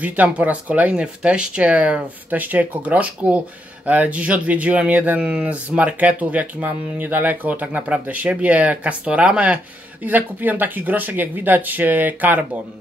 Witam po raz kolejny w teście, w teście ekogroszku. E, Dziś odwiedziłem jeden z marketów, jaki mam niedaleko tak naprawdę siebie, Castoramę i zakupiłem taki groszek, jak widać, e, Carbon.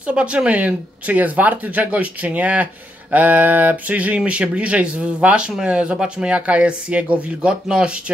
Zobaczymy, czy jest warty czegoś, czy nie. E, przyjrzyjmy się bliżej, zważmy, zobaczmy jaka jest jego wilgotność.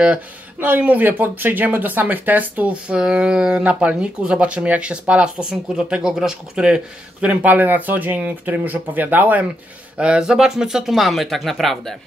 No i mówię, po, przejdziemy do samych testów e, na palniku, zobaczymy jak się spala w stosunku do tego groszku, który, którym palę na co dzień, którym już opowiadałem. E, zobaczmy co tu mamy tak naprawdę.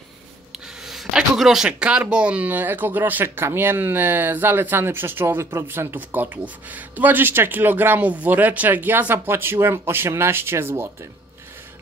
Ekogroszek Carbon, ekogroszek kamienny, zalecany przez czołowych producentów kotłów. 20 kg woreczek, ja zapłaciłem 18 zł.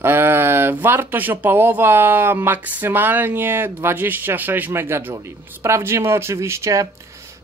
E, wartość opałowa maksymalnie 26 MJ. Sprawdzimy oczywiście.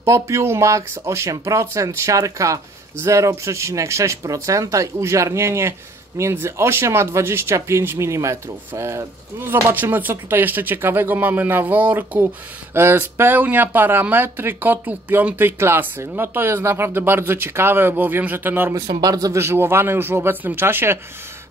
Popiół max 8%, siarka 0,6% i uziarnienie między 8 a 25 mm. E, no zobaczymy co tutaj jeszcze ciekawego mamy na worku. E, spełnia parametry kotów piątej klasy. No to jest naprawdę bardzo ciekawe, bo wiem, że te normy są bardzo wyżyłowane już w obecnym czasie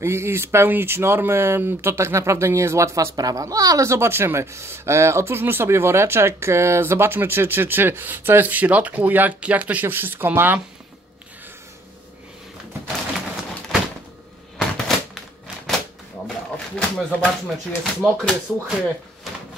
i, i spełnić normy to tak naprawdę nie jest łatwa sprawa. No ale zobaczymy. E, otwórzmy sobie woreczek, e, zobaczmy czy, czy, czy co jest w środku, jak, jak to się wszystko ma. Dobra, otwórzmy, zobaczmy czy jest mokry, suchy,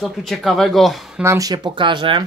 co tu ciekawego nam się pokaże.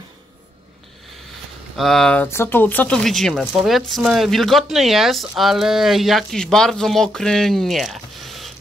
E, Co tu, co tu widzimy? Powiedzmy, wilgotny jest, ale jakiś bardzo mokry nie.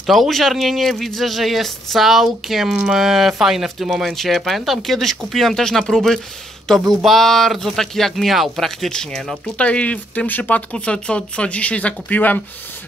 To uziarnienie widzę, że jest całkiem e, fajne w tym momencie. Pamiętam, kiedyś kupiłem też na próby, to był bardzo taki jak miał praktycznie. No tutaj w tym przypadku, co, co, co dzisiaj zakupiłem,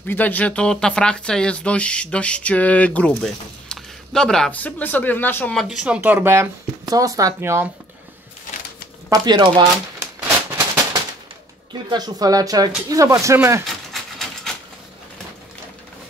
widać, że to ta frakcja jest dość, dość e, gruby. Dobra, wsypmy sobie w naszą magiczną torbę, co ostatnio, papierowa, kilka szufeleczek i zobaczymy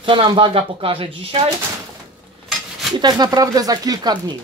co nam waga pokaże dzisiaj. I tak naprawdę za kilka dni.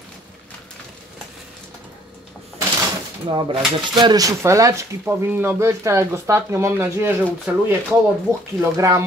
Dobra, ze cztery szufeleczki powinno być tak jak ostatnio mam nadzieję, że uceluje koło 2 kg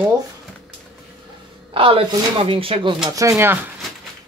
ale to nie ma większego znaczenia.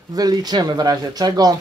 Wyliczymy w razie czego.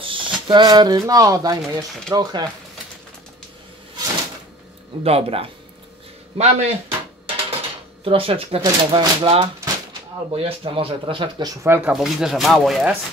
Cztery, no dajmy jeszcze trochę. Dobra. Mamy troszeczkę tego węgla. Albo jeszcze może troszeczkę szufelka, bo widzę, że mało jest.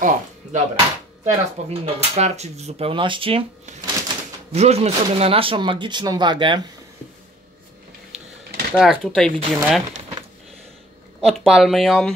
O, dobra. Teraz powinno wystarczyć w zupełności. Wrzućmy sobie na naszą magiczną wagę. Tak, tutaj widzimy. Odpalmy ją.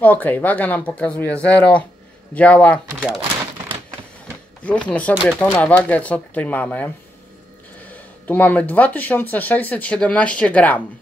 Ok, waga nam pokazuje 0. Działa, działa. Wrzućmy sobie to na wagę, co tutaj mamy. Tu mamy 2617 gram.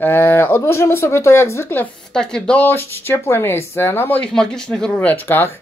E, odłożymy sobie to jak zwykle w takie dość ciepłe miejsce na moich magicznych rureczkach.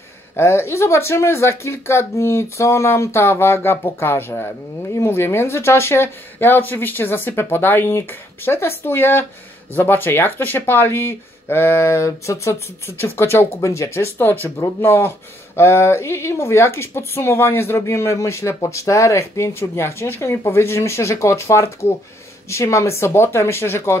E, I zobaczymy za kilka dni, co nam ta waga pokaże. I mówię, w międzyczasie ja oczywiście zasypę podajnik, przetestuję, zobaczę jak to się pali, e, co, co, co, czy w kociołku będzie czysto, czy brudno. E, i, I mówię, jakieś podsumowanie zrobimy, myślę, po 4-5 dniach. Ciężko mi powiedzieć, myślę, że koło czwartku, dzisiaj mamy sobotę, myślę, że koło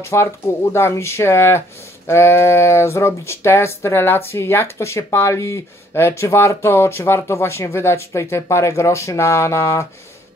czwartku uda mi się e, zrobić test, relację, jak to się pali, e, czy warto, czy warto właśnie wydać tutaj te parę groszy na, na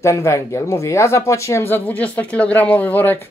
ten węgiel. Mówię, ja zapłaciłem za 20 kg worek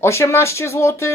18 zł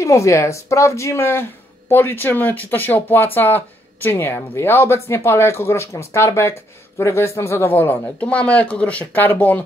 i mówię, sprawdzimy, policzymy, czy to się opłaca, czy nie. Mówię, ja obecnie palę ekogroszkiem skarbek, którego jestem zadowolony. Tu mamy ekogroszek Carbon,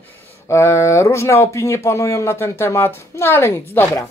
e, różne opinie panują na ten temat, no ale nic, dobra.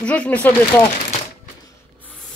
Wrzućmy sobie to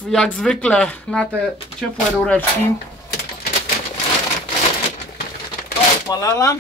jak zwykle na te ciepłe rureczki. Opalala.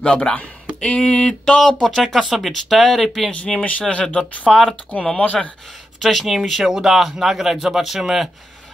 Dobra. I to poczeka sobie 4-5 dni. Myślę, że do czwartku, no może wcześniej mi się uda nagrać. Zobaczymy.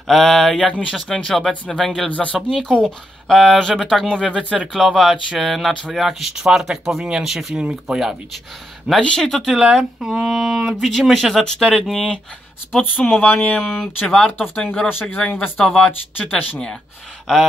e, jak mi się skończy obecny węgiel w zasobniku, e, żeby tak mówię wycyrklować, e, na jakiś czwartek powinien się filmik pojawić. Na dzisiaj to tyle, mm, widzimy się za 4 dni z podsumowaniem, czy warto w ten groszek zainwestować, czy też nie.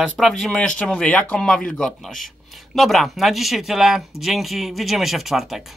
Sprawdzimy jeszcze, mówię, jaką ma wilgotność. Dobra, na dzisiaj tyle. Dzięki, widzimy się w czwartek.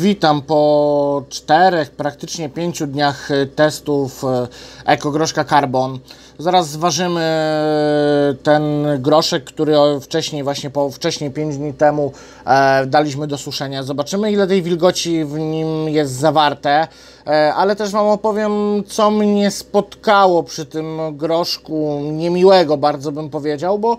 Witam po czterech, praktycznie pięciu dniach e, testów e, ekogroszka Carbon. Zaraz zważymy e, ten groszek, który wcześniej, właśnie po wcześniej 5 dni temu e, daliśmy do suszenia. Zobaczymy ile tej wilgoci w nim jest zawarte, e, ale też Wam opowiem co mnie spotkało przy tym groszku, niemiłego bardzo bym powiedział, bo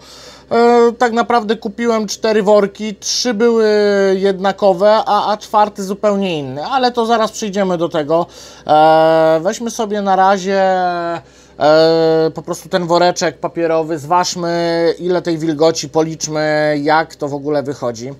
e, tak naprawdę kupiłem cztery worki, trzy były jednakowe, a, a czwarty zupełnie inny, ale to zaraz przyjdziemy do tego. E, weźmy sobie na razie E, po prostu ten woreczek papierowy, zważmy ile tej wilgoci, policzmy jak to w ogóle wychodzi.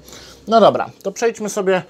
No dobra, to przejdźmy sobie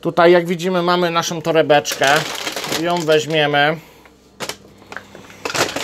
tutaj, jak widzimy mamy naszą torebeczkę, ją weźmiemy.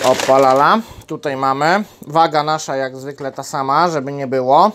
Opalala, tutaj mamy, waga nasza jak zwykle ta sama, żeby nie było.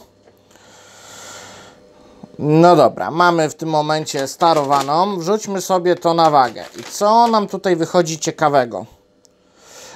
No dobra, mamy w tym momencie starowaną, wrzućmy sobie to na wagę. I co nam tutaj wychodzi ciekawego?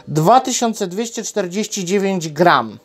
2249 gram.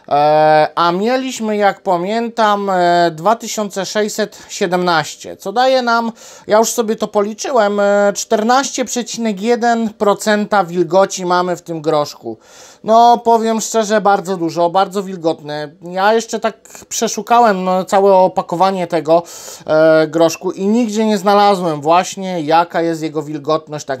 E, a mieliśmy, jak pamiętam, 2617, e, co daje nam, ja już sobie to policzyłem, 14,1% e, wilgoci mamy w tym groszku. No, powiem szczerze, bardzo dużo, bardzo wilgotny. Ja jeszcze tak przeszukałem no, całe opakowanie tego e, groszku i nigdzie nie znalazłem właśnie, jaka jest jego wilgotność tak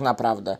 naprawdę.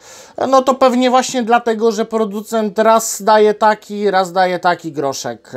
No to pewnie właśnie dlatego, że producent raz daje taki, raz daje taki groszek.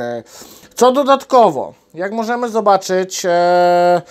Co dodatkowo, jak możemy zobaczyć, e,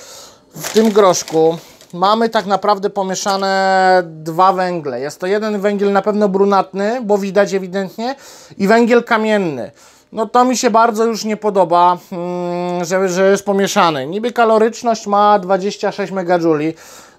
w tym groszku mamy tak naprawdę pomieszane dwa węgle. Jest to jeden węgiel na pewno brunatny, bo widać ewidentnie, i węgiel kamienny. No to mi się bardzo już nie podoba, mm, że, że jest pomieszany. Niby kaloryczność ma 26 MJ,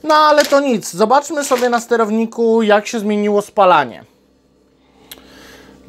no ale to nic. Zobaczmy sobie na sterowniku, jak się zmieniło spalanie.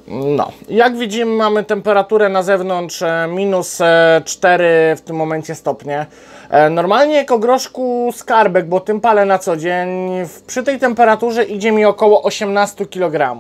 No, jak widzimy mamy temperaturę na zewnątrz e, minus 4 e, w tym momencie stopnie. E, normalnie jako groszku skarbek, bo tym palę na co dzień, przy tej temperaturze idzie mi około 18 kg.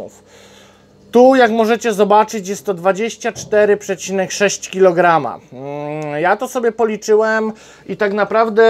Tu, jak możecie zobaczyć, jest to 24,6 kg. Mm, ja to sobie policzyłem i tak naprawdę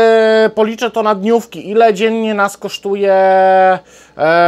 policzę to na dniówki. Ile dziennie nas kosztuje e,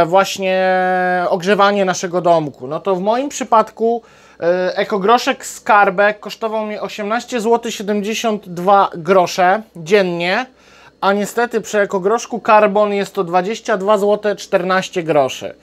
właśnie ogrzewanie naszego domku? No to w moim przypadku e, ekogroszek skarbek kosztował mnie 18 zł 72 grosze dziennie a niestety przy ekogroszku Carbon jest to 22 zł 14 groszy.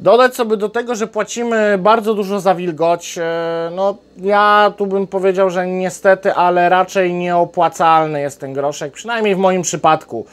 Dodać sobie do tego, że płacimy bardzo dużo za wilgoć, e, no ja tu bym powiedział, że niestety, ale raczej nieopłacalny jest ten groszek, przynajmniej w moim przypadku.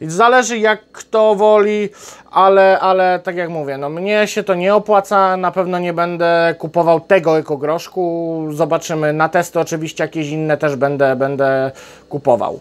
Zależy jak kto woli, ale, ale tak jak mówię, no mnie się to nie opłaca, na pewno nie będę kupował tego ekogroszku, zobaczymy, na testy oczywiście jakieś inne też będę, będę kupował.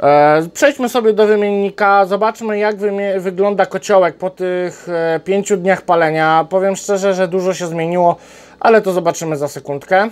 E, przejdźmy sobie do wymiennika, zobaczmy jak wygląda kociołek po tych e, pięciu dniach palenia. Powiem szczerze, że dużo się zmieniło, ale to zobaczymy za sekundkę.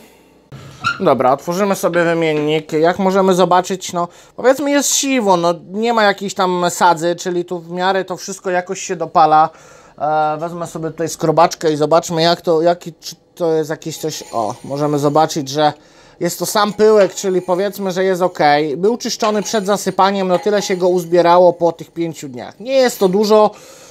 Dobra, otworzymy sobie wymiennik. Jak możemy zobaczyć, no powiedzmy jest siwo, no nie ma jakiejś tam sadzy, czyli tu w miarę to wszystko jakoś się dopala. E, wezmę sobie tutaj skrobaczkę i zobaczmy jak to, jaki, czy to jest jakieś coś, o, możemy zobaczyć, że jest to sam pyłek, czyli powiedzmy, że jest ok. Był czyszczony przed zasypaniem, no tyle się go uzbierało po tych pięciu dniach. Nie jest to dużo,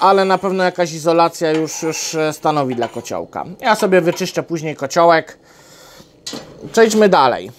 ale na pewno jakaś izolacja już, już stanowi dla kociołka. Ja sobie wyczyszczę później kociołek. Przejdźmy dalej.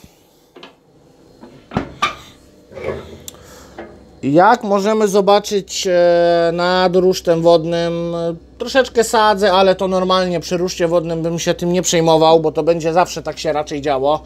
Jak możemy zobaczyć e, nad rusztem wodnym, troszeczkę sadzę, ale to normalnie przy ruszcie wodnym bym się tym nie przejmował, bo to będzie zawsze tak się raczej działo.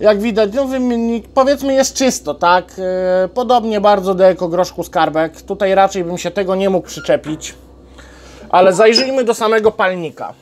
Jak widać, no wymiennik powiedzmy jest czysto, tak? E, podobnie bardzo do ekogroszku skarbek. Tutaj raczej bym się tego nie mógł przyczepić. Ale zajrzyjmy do samego palnika.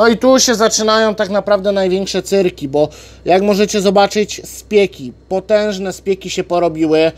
No i tu się zaczynają tak naprawdę największe cyrki, bo jak możecie zobaczyć, spieki, potężne spieki się porobiły.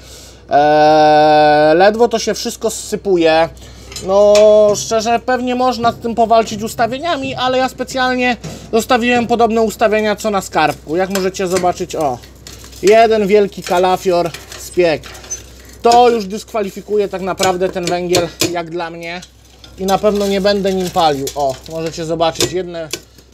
Eee, ledwo to się wszystko sypuje. No, szczerze, pewnie można z tym powalczyć ustawieniami, ale ja specjalnie zostawiłem podobne ustawienia co na skarbku. Jak możecie zobaczyć, o, jeden wielki kalafior spiek. To już dyskwalifikuje tak naprawdę ten węgiel, jak dla mnie. I na pewno nie będę nim palił. O, możecie zobaczyć, jedne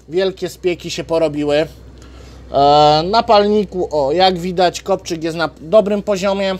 wielkie spieki się porobiły. E, na palniku, o, jak widać, kopczyk jest na dobrym poziomie.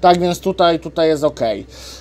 Tak więc tutaj, tutaj jest ok.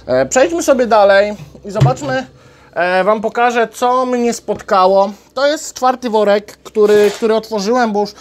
E, przejdźmy sobie dalej i zobaczmy, e, Wam pokażę, co mnie spotkało. To jest czwarty worek, który, który otworzyłem, bo już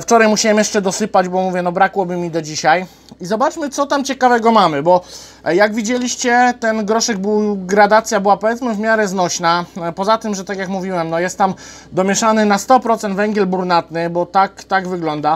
wczoraj musiałem jeszcze dosypać, bo mówię, no brakłoby mi do dzisiaj. I zobaczmy, co tam ciekawego mamy, bo e, jak widzieliście, ten groszek był, gradacja była powiedzmy w miarę znośna. E, Poza tym, że tak jak mówiłem, no jest tam domieszany na 100% węgiel brunatny, bo tak, tak wygląda.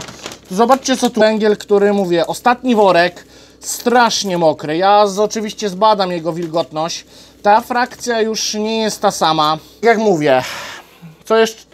Zobaczcie, co tu węgiel, który mówię, ostatni worek, strasznie mokry. Ja z, oczywiście zbadam jego wilgotność. Ta frakcja już nie jest ta sama. Jak mówię, co jeszcze?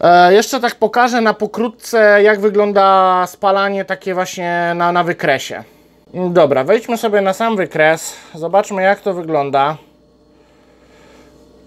E, jeszcze tak pokażę na pokrótce, jak wygląda spalanie takie właśnie na, na wykresie. Dobra, wejdźmy sobie na sam wykres. Zobaczmy, jak to wygląda.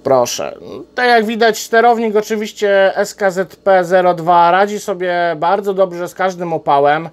Proszę. Tak jak widać, sterownik oczywiście SKZP02 radzi sobie bardzo dobrze z każdym opałem.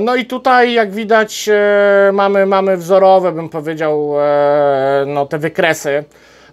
No i tutaj, jak widać, e, mamy, mamy wzorowe, bym powiedział, e, no, te wykresy.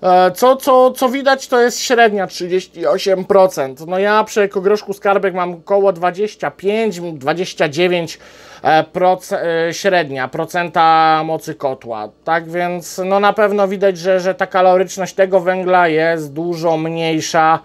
E, Co, co, co widać, to jest średnia 38%. No ja przy ekogroszku skarbek mam około 25, 29 e, proce, e, średnia procenta mocy kotła. Tak więc no na pewno widać, że, że ta kaloryczność tego węgla jest dużo mniejsza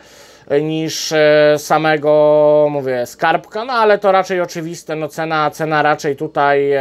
niż samego, mówię, skarbka, no ale to raczej oczywiste, no cena, cena raczej tutaj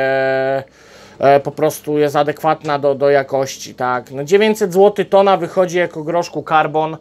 po prostu jest adekwatna do, do jakości, tak. No 900 zł tona wychodzi jako groszku karbon.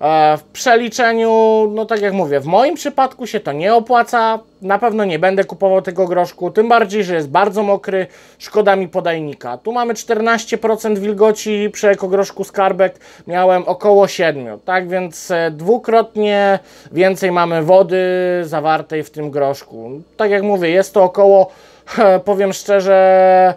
E, w przeliczeniu, no tak jak mówię, w moim przypadku się to nie opłaca. Na pewno nie będę kupował tego groszku, tym bardziej, że jest bardzo mokry, szkoda mi podajnika. Tu mamy 14% wilgoci przy ekogroszku skarbek, miałem około 7, tak więc e, dwukrotnie więcej mamy wody zawartej w tym groszku. Tak jak mówię, jest to około, powiem szczerze,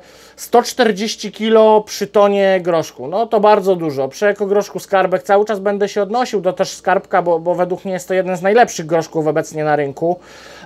140 kg przy tonie groszku. No to bardzo dużo. Przy ekogroszku skarbek cały czas będę się odnosił do też skarbka, bo, bo według mnie jest to jeden z najlepszych groszków obecnie na rynku.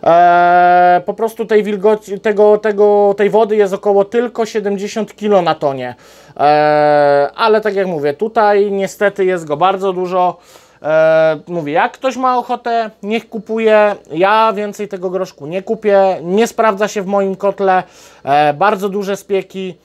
Eee, po prostu tej wilgoci, tego, tego, tej wody jest około tylko 70 kg na tonie. Eee, ale tak jak mówię, tutaj niestety jest go bardzo dużo. E, mówię, jak ktoś ma ochotę, niech kupuje. Ja więcej tego groszku nie kupię. Nie sprawdza się w moim kotle. E, bardzo duże spieki.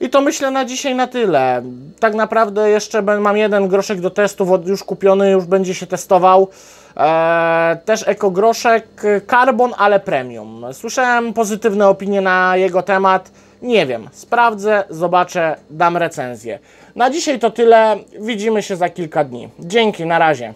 I to myślę na dzisiaj na tyle. Tak naprawdę jeszcze mam jeden groszek do testów, już kupiony, już będzie się testował. E, też ekogroszek Carbon, ale premium. Słyszałem pozytywne opinie na jego temat. Nie wiem, sprawdzę, zobaczę, dam recenzję. Na dzisiaj to tyle. Widzimy się za kilka dni. Dzięki, na razie.